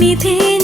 নিধি